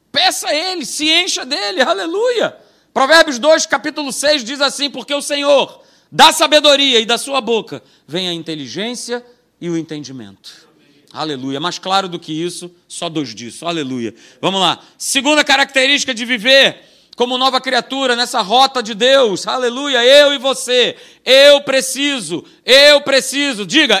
Peça a Ele, se encha dele. Aleluia. Provérbios 2, capítulo 6 diz assim: Porque o Senhor da sabedoria e da sua boca vem a inteligência e o entendimento. Aleluia. Mais claro do que isso, só dois disso. Aleluia. Vamos lá. Segunda característica de viver como nova criatura nessa rota de Deus. Aleluia. Eu e você. Eu preciso, eu preciso, diga,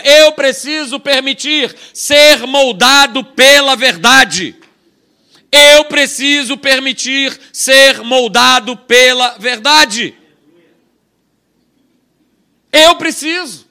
eu preciso permitir ser moldado pela verdade. Eu preciso permitir ser moldado pela verdade. Eu preciso.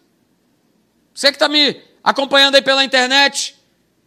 Você que está me acompanhando aí pela internet,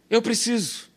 eu preciso.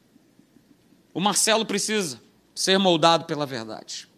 O Marcelo precisa ser moldado pela verdade.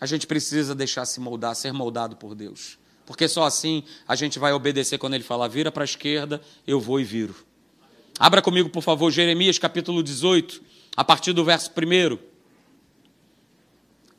A gente precisa deixar se moldar, ser moldado por Deus. Porque só assim a gente vai obedecer quando ele falar, vira para a esquerda, eu vou e viro. Abra comigo, por favor, Jeremias capítulo 18, a partir do verso 1.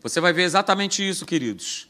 Você vai ver exatamente isso, queridos.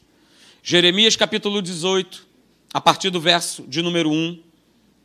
Jeremias capítulo 18, a partir do verso de número 1.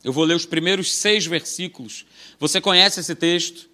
Eu vou ler os primeiros seis versículos. Você conhece esse texto?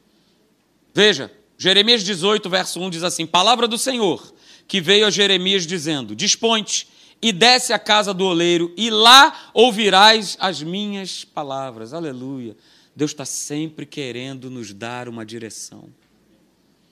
Veja, Jeremias 18, verso 1 diz assim: Palavra do Senhor, que veio a Jeremias dizendo: Dispõe-te e desce à casa do oleiro, e lá ouvirás as minhas palavras. Aleluia. Deus está sempre querendo nos dar uma direção.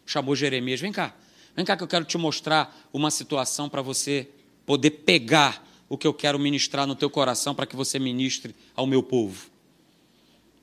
Chamou Jeremias: Vem cá, vem cá que eu quero te mostrar uma situação para você poder pegar o que eu quero ministrar no teu coração para que você ministre ao meu povo.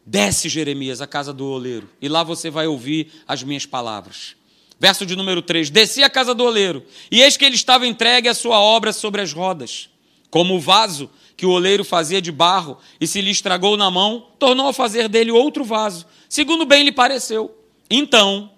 Desce, Jeremias, à casa do oleiro, e lá você vai ouvir as minhas palavras. Verso de número 3: Desci à casa do oleiro, e eis que ele estava entregue à sua obra sobre as rodas. Como o vaso que o oleiro fazia de barro e se lhe estragou na mão, tornou a fazer dele outro vaso, segundo bem lhe pareceu. Então,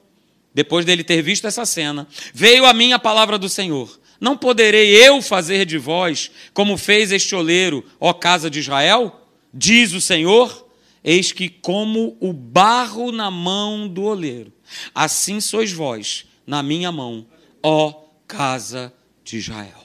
depois dele ter visto essa cena, veio a mim a palavra do Senhor. Não poderei eu fazer de vós como fez este oleiro, ó casa de Israel? Diz o Senhor: Eis que, como o barro na mão do oleiro, assim sois vós na minha mão, ó casa de Israel.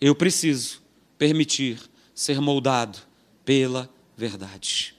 Eu preciso permitir ser moldado pela verdade.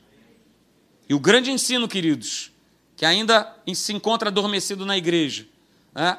E o grande ensino, queridos, que ainda se encontra adormecido na igreja, é,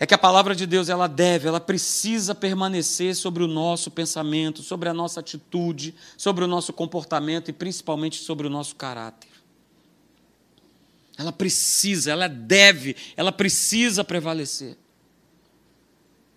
é que a palavra de Deus ela deve, ela precisa permanecer sobre o nosso pensamento, sobre a nossa atitude, sobre o nosso comportamento e principalmente sobre o nosso caráter. Ela precisa, ela deve, ela precisa prevalecer.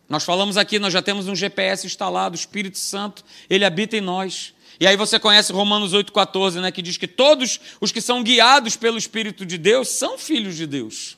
Nós falamos aqui, nós já temos um GPS instalado, o Espírito Santo, ele habita em nós. E aí você conhece Romanos 8,14, né, que diz que todos os que são guiados pelo Espírito de Deus são filhos de Deus.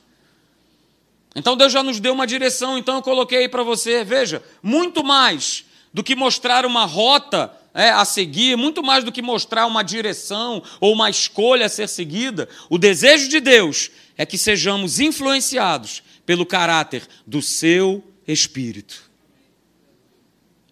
Então Deus já nos deu uma direção, então eu coloquei aí para você, veja, muito mais do que mostrar uma rota é, a seguir, muito mais do que mostrar uma direção ou uma escolha a ser seguida, o desejo de Deus é que sejamos influenciados pelo caráter do seu Espírito.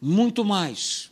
Muito mais.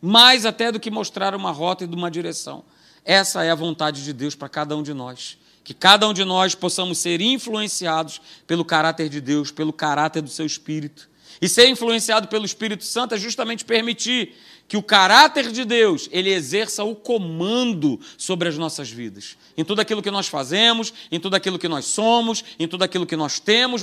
Mais até do que mostrar uma rota e uma direção. Essa é a vontade de Deus para cada um de nós que cada um de nós possamos ser influenciados pelo caráter de Deus, pelo caráter do seu Espírito. E ser influenciado pelo Espírito Santo é justamente permitir que o caráter de Deus ele exerça o comando sobre as nossas vidas, em tudo aquilo que nós fazemos, em tudo aquilo que nós somos, em tudo aquilo que nós temos,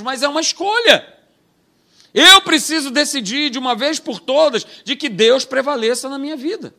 mas é uma escolha. Eu preciso decidir de uma vez por todas de que Deus prevaleça na minha vida.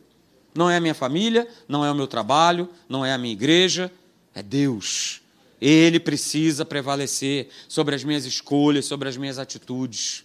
Não é a minha família, não é o meu trabalho, não é a minha igreja, é Deus. Ele precisa prevalecer sobre as minhas escolhas, sobre as minhas atitudes.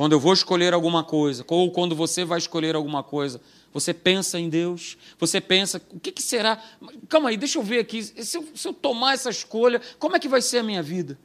Quando eu vou escolher alguma coisa, ou quando você vai escolher alguma coisa, você pensa em Deus, você pensa, o que, que será? Calma aí, deixa eu ver aqui. Se eu, se eu tomar essa escolha, como é que vai ser a minha vida?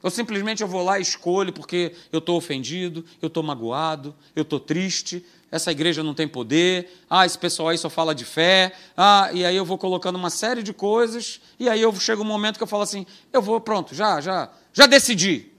Ou simplesmente eu vou lá e escolho porque eu estou ofendido, eu estou magoado, eu estou triste, essa igreja não tem poder, ah, esse pessoal aí só fala de fé, ah, e aí eu vou colocando uma série de coisas, e aí eu chego um momento que eu falo assim, eu vou, pronto, já, já, já decidi.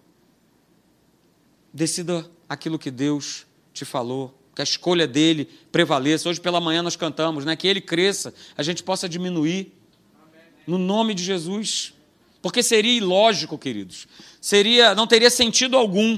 Decida aquilo que Deus te falou, que a escolha dele prevaleça. Hoje pela manhã nós cantamos, né? Que ele cresça, a gente possa diminuir. No nome de Jesus. Porque seria ilógico, queridos. Seria, não teria sentido algum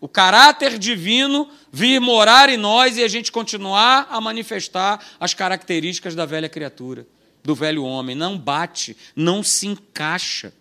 o caráter divino vir morar em nós e a gente continuar a manifestar as características da velha criatura, do velho homem. Não bate, não se encaixa.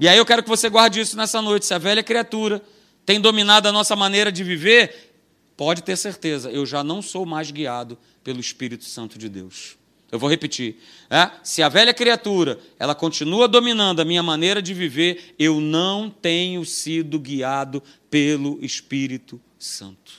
E aí eu quero que você guarde isso nessa noite. Se a velha criatura tem dominado a nossa maneira de viver, pode ter certeza, eu já não sou mais guiado pelo Espírito Santo de Deus. Eu vou repetir. É? Se a velha criatura ela continua dominando a minha maneira de viver, eu não tenho sido guiado pelo Espírito Santo.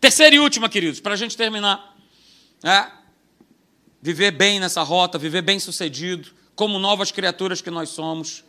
Terceira e última, queridos, para a gente terminar. É? Viver bem nessa rota, viver bem sucedido, como novas criaturas que nós somos.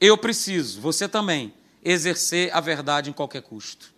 Eu preciso, você também, exercer a verdade em qualquer custo.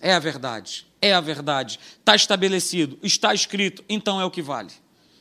É a verdade, é a verdade. Está estabelecido, está escrito, então é o que vale.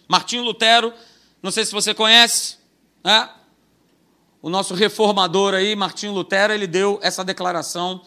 Martinho Lutero, não sei se você conhece, né? o nosso reformador aí, Martinho Lutero, ele deu essa declaração.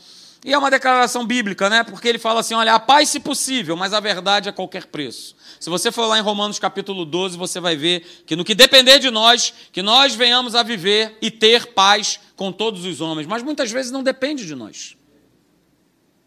E é uma declaração bíblica, né? Porque ele fala assim: olha, a paz se possível, mas a verdade a qualquer preço. Se você for lá em Romanos capítulo 12, você vai ver que no que depender de nós, que nós venhamos a viver e ter paz com todos os homens. Mas muitas vezes não depende de nós.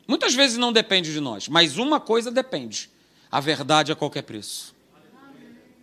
Muitas vezes não depende de nós, mas uma coisa depende: a verdade a qualquer preço.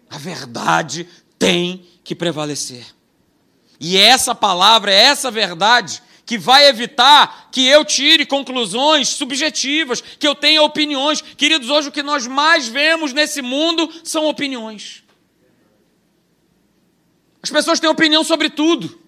A verdade tem que prevalecer. E é essa palavra, é essa verdade que vai evitar que eu tire conclusões subjetivas, que eu tenha opiniões. Queridos, hoje o que nós mais vemos nesse mundo são opiniões. As pessoas têm opinião sobre tudo.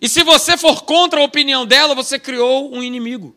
E se você for contra a opinião dela, você criou um inimigo.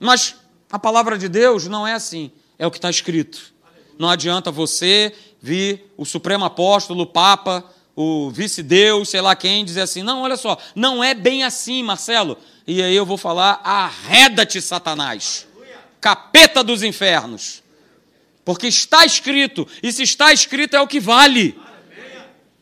Mas a palavra de Deus não é assim, é o que está escrito. Não adianta você vir o Supremo Apóstolo, o Papa, o vice-deus, sei lá quem, dizer assim: não, olha só, não é bem assim, Marcelo. E aí eu vou falar: arreda-te, Satanás, capeta dos infernos. Porque está escrito, e se está escrito é o que vale.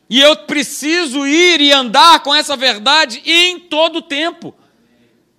E eu preciso ir e andar com essa verdade em todo o tempo.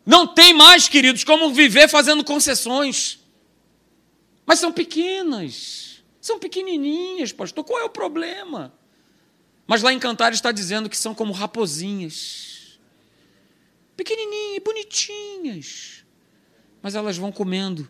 Não tem mais, queridos, como viver fazendo concessões. Mas são pequenas. São pequenininhas, pastor. Qual é o problema? Mas lá em Cantar está dizendo que são como raposinhas. Pequenininhas, bonitinhas. Mas elas vão comendo,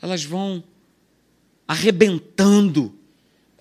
elas vão arrebentando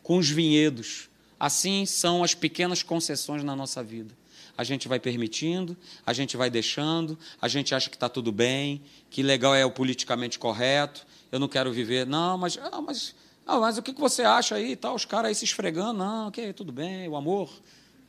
com os vinhedos. Assim são as pequenas concessões na nossa vida a gente vai permitindo, a gente vai deixando, a gente acha que está tudo bem, que legal é o politicamente correto, eu não quero viver. Não, mas, ah, mas, ah, mas o que você acha aí? Tá, os caras aí se esfregando, não, ok, tudo bem, o amor.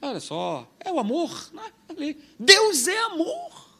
Olha só, é o amor. Né? Deus é amor.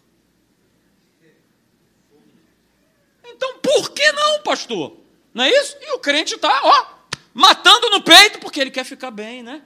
Então por que não, pastor? Não é isso? E o crente está, ó, matando no peito porque ele quer ficar bem, né?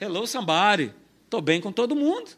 Hello, somebody. Estou bem com todo mundo.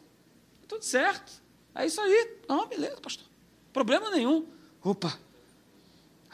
Tudo certo. É isso aí. Não, beleza, pastor. Problema nenhum. Opa,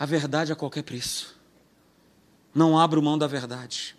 a verdade a qualquer preço. Não abro mão da verdade.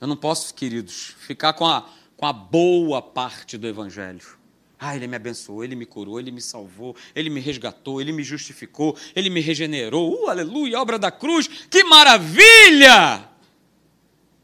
Eu não posso, queridos, ficar com a, com a boa parte do Evangelho. Ah, ele me abençoou, ele me curou, ele me salvou, ele me resgatou, ele me justificou, ele me regenerou. Uh, aleluia, obra da cruz, que maravilha!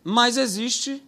Mas existe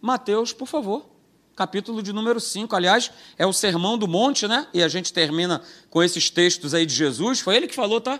Mateus, por favor. Capítulo de número 5. Aliás, é o Sermão do Monte, né? E a gente termina com esses textos aí de Jesus. Foi ele que falou, tá?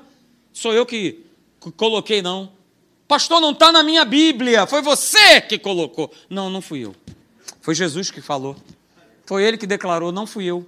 Sou eu que coloquei, não. Pastor, não está na minha Bíblia. Foi você que colocou. Não, não fui eu. Foi Jesus que falou. Foi ele que declarou, não fui eu.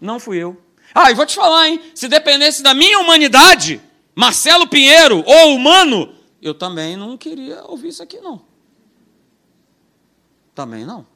Não fui eu. Ah, e vou te falar, hein? Se dependesse da minha humanidade, Marcelo Pinheiro, ou humano, eu também não queria ouvir isso aqui, não. Também não.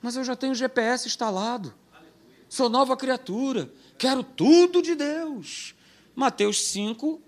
Mas eu já tenho GPS instalado. Sou nova criatura. Quero tudo de Deus. Mateus 5,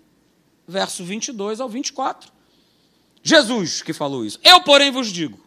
verso 22 ao 24. Jesus que falou isso. Eu, porém, vos digo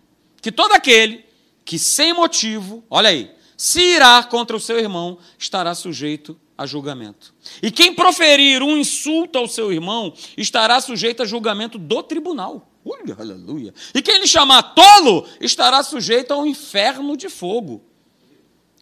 que todo aquele que sem motivo, olha aí, se irá contra o seu irmão, estará sujeito a julgamento. E quem proferir um insulto ao seu irmão, estará sujeito a julgamento do tribunal. Ui, aleluia. E quem lhe chamar tolo, estará sujeito ao inferno de fogo.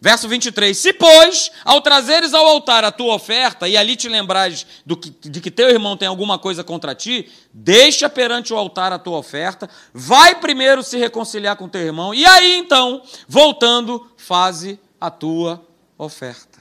Verso 23: Se, pois, ao trazeres ao altar a tua oferta, e ali te lembrares que, de que teu irmão tem alguma coisa contra ti, deixa perante o altar a tua oferta, vai primeiro se reconciliar com teu irmão, e aí então, voltando, faze a tua oferta.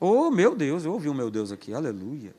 Oh, meu Deus, eu ouvi o meu Deus aqui, aleluia.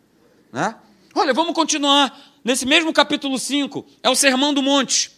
Né? Olha, vamos continuar nesse mesmo capítulo 5, é o Sermão do Monte.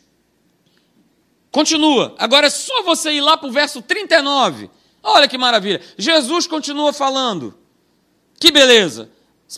Continua, agora é só você ir lá para o verso 39. Olha que maravilha. Jesus continua falando. Que beleza.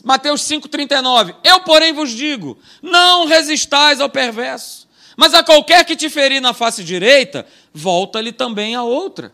Mateus 5,39. Eu, porém, vos digo: não resistais ao perverso, mas a qualquer que te ferir na face direita, volta-lhe também a outra.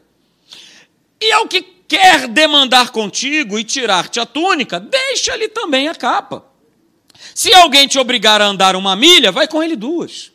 E ao que quer demandar contigo e tirar-te a túnica, deixa-lhe também a capa. Se alguém te obrigar a andar uma milha, vai com ele duas.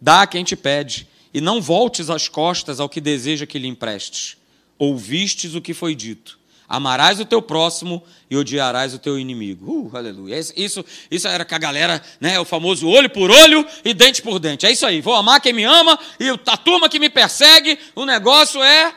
Dá a quem te pede, e não voltes as costas ao que deseja que lhe emprestes ouvistes o que foi dito. Amarás o teu próximo e odiarás o teu inimigo. Uh, aleluia. Isso, isso era que a galera, né, o famoso olho por olho e dente por dente. É isso aí. Vou amar quem me ama e a turma que me persegue, o negócio é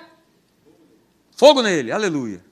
fogo nele. Aleluia.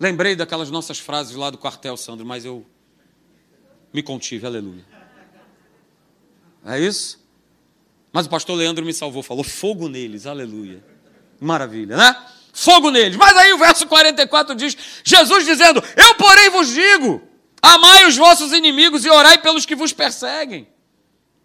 Lembrei daquelas nossas frases lá do quartel, Sandro, mas eu me contive. Aleluia. É isso? Mas o pastor Leandro me salvou, falou fogo neles. Aleluia. Maravilha, né? Fogo neles. Mas aí o verso 44 diz: Jesus dizendo: Eu, porém, vos digo: amai os vossos inimigos e orai pelos que vos perseguem,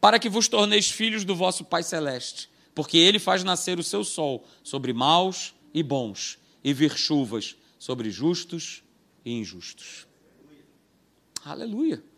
para que vos torneis filhos do vosso Pai Celeste. Porque ele faz nascer o seu sol sobre maus e bons, e vir chuvas sobre justos e injustos. Aleluia.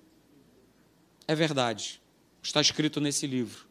É verdade. Está escrito nesse livro.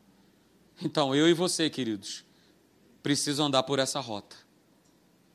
Então, eu e você, queridos, precisam andar por essa rota.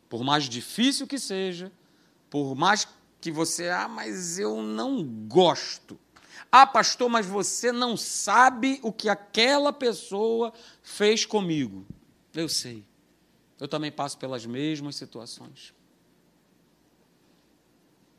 Por mais difícil que seja, por mais que você, ah, mas eu não gosto. Ah, pastor, mas você não sabe o que aquela pessoa fez comigo. Eu sei. Eu também passo pelas mesmas situações.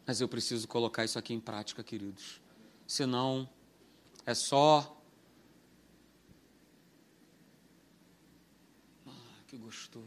Mas eu preciso colocar isso aqui em prática, queridos. Senão, é só que gostoso.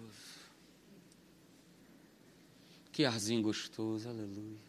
Que arzinho gostoso, aleluia.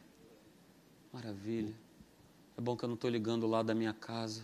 Maravilha. É bom que eu não estou ligando lá da minha casa.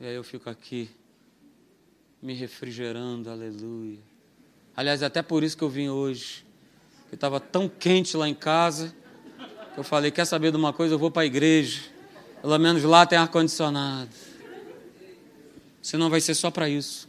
E aí eu fico aqui, me refrigerando, aleluia. Aliás, é até por isso que eu vim hoje. Que estava tão quente lá em casa. Que eu falei, quer saber de uma coisa? Eu vou para a igreja. Pelo menos lá tem ar-condicionado. Senão vai ser só para isso.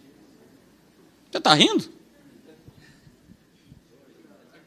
Você está rindo?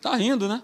Tá rindo, né?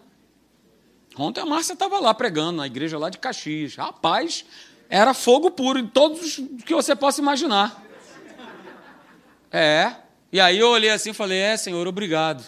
Ontem a Márcia estava lá pregando na igreja lá de Caxias. Rapaz, era fogo puro em todos os que você possa imaginar. É. E aí eu olhei assim e falei: É, Senhor, obrigado.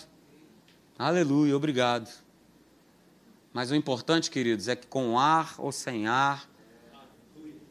Aleluia, obrigado. Mas o importante, queridos, é que com ar ou sem ar,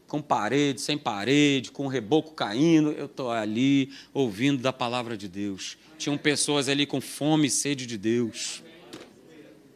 com parede, sem parede, com reboco caindo, eu estou ali ouvindo da palavra de Deus. Tinham pessoas ali com fome e sede de Deus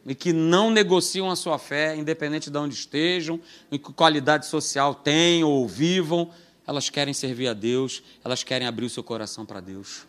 e que não negociam a sua fé, independente de onde estejam, em que qualidade social têm ou vivam, elas querem servir a Deus, elas querem abrir o seu coração para Deus.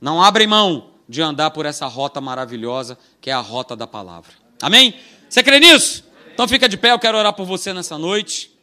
Não abrem mão de andar por essa rota maravilhosa que é a rota da palavra. Amém? Você crê nisso? Então fica de pé, eu quero orar por você nessa noite.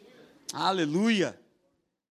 Aleluia.